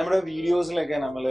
നമ്മുടെ വീഡിയോസിലൊക്കെ നമ്മൾ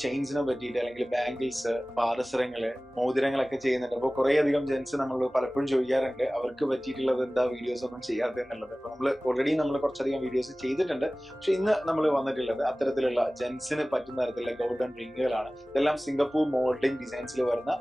ചെയിൻസിനെ പറ്റിയിട്ട് അല്ലെങ്കിൽ ബാങ്കിൾസ് പാദസരങ്ങൾ മോതിരങ്ങളൊക്കെ ചെയ്യുന്നുണ്ട്. അപ്പോൾ കുറേ അധികം ജെൻസ് നമ്മൾ പലപ്പോഴും ചോദിക്കാറുണ്ട് അവർക്ക് പറ്റിയിട്ടുള്ളത് എന്താ വീഡിയോസ് ഒന്നും ചെയ്യാത്തത് എന്നുള്ളത്? അപ്പോൾ നമ്മൾ ഓൾറെഡി നമ്മൾ കുറച്ചധികം വീഡിയോസ് ചെയ്തിട്ടുണ്ട്. പക്ഷെ ഇന്ന് നമ്മൾ വന്നിട്ടുള്ളത് അത്തരത്തിലുള്ള ജെൻസിന് പറ്റുന്ന തരത്തിലുള്ള ഗോൾഡൻ റിങ്ങുകളാണ് ഇതെല്ലാം സിംഗപ്പൂർ മോൾഡിംഗ് ഡിസൈൻസിൽ വരുന്ന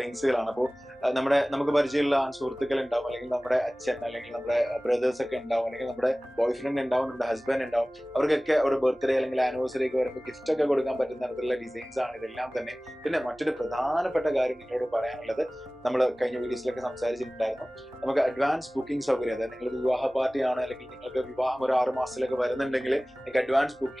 റിങ്സുകളാണ് അപ്പോൾ നമ്മുടെ നമുക്ക് പരിചയമുള്ള സുഹൃത്തുക്കൾ ഉണ്ടാവും അല്ലെങ്കിൽ നമ്മുടെ അച്ഛൻ അല്ലെങ്കിൽ നമ്മുടെ ബ്രദേഴ്സ് ഒക്കെ ഉണ്ടാവും അല്ലെങ്കിൽ നമ്മുടെ ബോയ് ഫ്രണ്ട് ഉണ്ടാവും നമ്മുടെ ഹസ്ബൻഡ് ഉണ്ടാവും. അവർക്കൊക്കെ അവരുടെ ബർത്ത്ഡേ അല്ലെങ്കിൽ ആനിവേഴ്സറി ഒക്കെ വരുമ്പോൾ ഗിഫ്റ്റ് ഒക്കെ കൊടുക്കാൻ പറ്റുന്ന തരത്തിലുള്ള ഡിസൈൻസ് ആണ് ഇതെല്ലാം തന്നെ. പിന്നെ മറ്റൊരു പ്രധാനപ്പെട്ട കാര്യം നിങ്ങളോട് പറയാനുള്ളത് നമ്മൾ കഴിഞ്ഞ വീഡിയോസിലൊക്കെ സംസാരിച്ചിട്ടുണ്ടായിരുന്നു. നമുക്ക് അഡ്വാൻസ് ബുക്കിംഗ് സൗകര്യം അതായത് നിങ്ങൾ വിവാഹ പാർട്ടിയാണ് അല്ലെങ്കിൽ നിങ്ങൾക്ക് വിവാഹം ഒരു ആറ് മാസത്തിലൊക്കെ വരുന്നുണ്ടെങ്കിൽ നിങ്ങൾക്ക് അഡ്വാൻസ് ബുക്ക്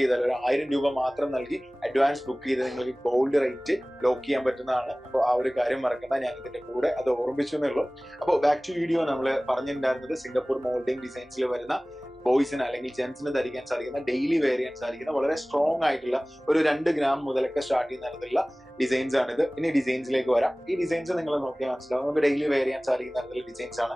ചെയ്താൽ ഒരു ആയിരം രൂപ മാത്രം നൽകി അഡ്വാൻസ് ബുക്ക് ചെയ്ത് നിങ്ങൾക്ക് ഗോൾഡ് റേറ്റ് ലോക്ക് ചെയ്യാൻ പറ്റുന്നതാണ്. അപ്പോൾ ആ ഒരു കാര്യം മറക്കണ്ട ഞാൻ ഇതിന്റെ കൂടെ അത് ഓർമ്മിച്ചു എന്നുള്ളൂ. അപ്പോൾ ബാക്ക് ടു വീഡിയോ നമ്മൾ പറഞ്ഞിട്ടുണ്ടായിരുന്നത് സിംഗപ്പൂർ മോൾഡിംഗ് ഡിസൈൻസിൽ വരുന്ന ബോയ്സിന് അല്ലെങ്കിൽ ജെൻസിന് ധരിക്കാൻ സാധിക്കുന്ന ഡെയിലി വെയർ ചെയ്യാൻ സാധിക്കുന്ന വളരെ സ്ട്രോങ് ആയിട്ടുള്ള ഒരു രണ്ട് ഗ്രാം മുതലൊക്കെ സ്റ്റാർട്ട് ചെയ്യുന്ന തരത്തിലുള്ള ഡിസൈൻസ് ആണ് ഇത് ഇനി ഡിസൈൻസിലേക്ക് വരാം. ഈ ഡിസൈൻസ് നിങ്ങൾ നോക്കിയാൽ മനസ്സിലാവും. നമുക്ക് ഡെയിലി വെയർ ചെയ്യാൻ സാധിക്കുന്ന തരത്തിലുള്ള ഡിസൈൻസ് ആണ്.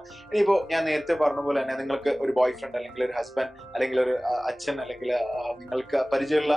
ഇനിയിപ്പോ ഞാൻ നേരത്തെ പറഞ്ഞ പോലെ തന്നെ നിങ്ങൾക്ക് ഒരു ബോയ് ഫ്രണ്ട് അല്ലെങ്കിൽ ഒരു ഹസ്ബൻഡ് അല്ലെങ്കിൽ ഒരു അച്ഛൻ അല്ലെങ്കിൽ നിങ്ങൾക്ക് പരിചയമുള്ള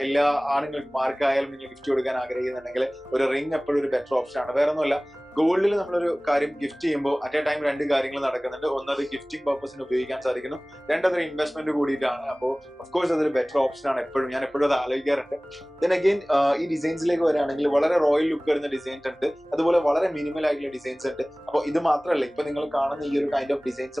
എല്ലാ ആണുങ്ങൾക്കും ആർക്കായാലും നിങ്ങൾ ഗിഫ്റ്റ് കൊടുക്കാൻ ആഗ്രഹിക്കുന്നുണ്ടെങ്കിൽ ഒരു റിംഗ് എപ്പോഴും ഒരു ബെറ്റർ ഓപ്ഷൻ ആണ്. വേറെ ഒന്നുമല്ല ഗോൾഡിൽ നമ്മളൊരു കാര്യം ഗിഫ്റ്റ് ചെയ്യുമ്പോൾ അറ്റ് എ ടൈം രണ്ട് കാര്യങ്ങൾ നടക്കുന്നുണ്ട്. ഒന്നത് ഗിഫ്റ്റിംഗ് പർപ്പസിന് ഉപയോഗിക്കാൻ സാധിക്കുന്നു. രണ്ടതൊരു ഇൻവെസ്റ്റ്മെന്റ് കൂടിയിട്ടാണ്. അപ്പോൾ ഓഫ് കോഴ്സ് അതൊരു ബെറ്റർ ഓപ്ഷൻ ആണ് എപ്പോഴും. ഞാൻ എപ്പോഴും അത് ആലോചിക്കാറുണ്ട്. ദെൻ അഗെയിൻ ഈ ഡിസൈൻസിലേക്ക് വരികയാണെങ്കിൽ വളരെ റോയൽ ലുക്ക് വരുന്ന ഡിസൈൻസ് ഉണ്ട്. അതുപോലെ വളരെ മിനിമൽ ആയിട്ടുള്ള ഡിസൈൻസ് ഉണ്ട്. അപ്പോൾ ഇത് മാത്രമല്ല ഇപ്പൊ നിങ്ങൾ കാണുന്ന ഈ ഒരു കൈൻഡ് ഓഫ് ഡിസൈൻസ്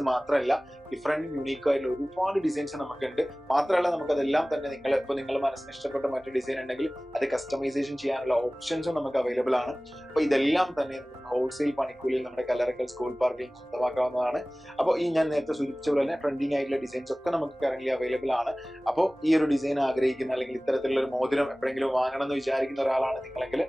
മാത്രമല്ല ഡിഫറെന്റ് യുണീക്ക് ആയിട്ടുള്ള ഒരുപാട് ഡിസൈൻസ് നമുക്കുണ്ട്. മാത്രമല്ല നമുക്ക് അതെല്ലാം തന്നെ നിങ്ങൾ ഇപ്പോൾ നിങ്ങൾ മനസ്സിന് ഇഷ്ടപ്പെട്ട മറ്റു ഡിസൈൻ ഉണ്ടെങ്കിൽ അത് കസ്റ്റമൈസേഷൻ ചെയ്യാനുള്ള ഓപ്ഷൻസും നമുക്ക് അവൈലബിൾ ആണ്. അപ്പോൾ ഇതെല്ലാം തന്നെ ഹോൾസെയിൽ പണിക്കൂലിയിൽ നമ്മുടെ കലറക്കൽ സ്കൂൾ പാർക്കിൽ സ്വന്തമാക്കാവുന്നതാണ് അപ്പോൾ ഈ ഞാൻ നേരത്തെ സൂചിപ്പിച്ച പോലെ തന്നെ ട്രെൻഡിങ് ആയിട്ടുള്ള ഡിസൈൻസ് ഒക്കെ നമുക്ക് കറന്റ് അവൈലബിൾ ആണ് അപ്പോൾ ഈ ഒരു ഡിസൈൻ ആഗ്രഹിക്കുന്ന അല്ലെങ്കിൽ ഇത്തരത്തിലുള്ള ഒരു മോതിരം എപ്പോഴെങ്കിലും വാങ്ങണം എന്ന് വിചാരിക്കുന്ന ഒരാളാണ് നിങ്ങളെങ്കിൽ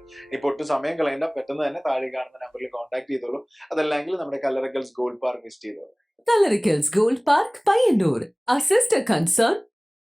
ഇപ്പോൾ ഒട്ടും സമയം കളയേണ്ട പെട്ടെന്ന് തന്നെ താഴെ കാണുന്ന നമ്പറിൽ കോൺടാക്ട് ചെയ്തോളൂ അതല്ലെങ്കിൽ നമ്മുടെ കല്ലറക്കൽസ് ഗോൾഡ് പാർക്ക് വിസിറ്റ് ചെയ്തോളൂ Coloricals gold park Payyanur a sister concern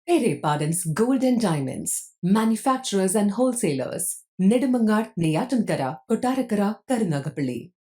Pere Pardon's Golden Diamonds. Manufacturers and wholesalers. Nedumangad Neyyattinkara Kottarakkara Karunagappally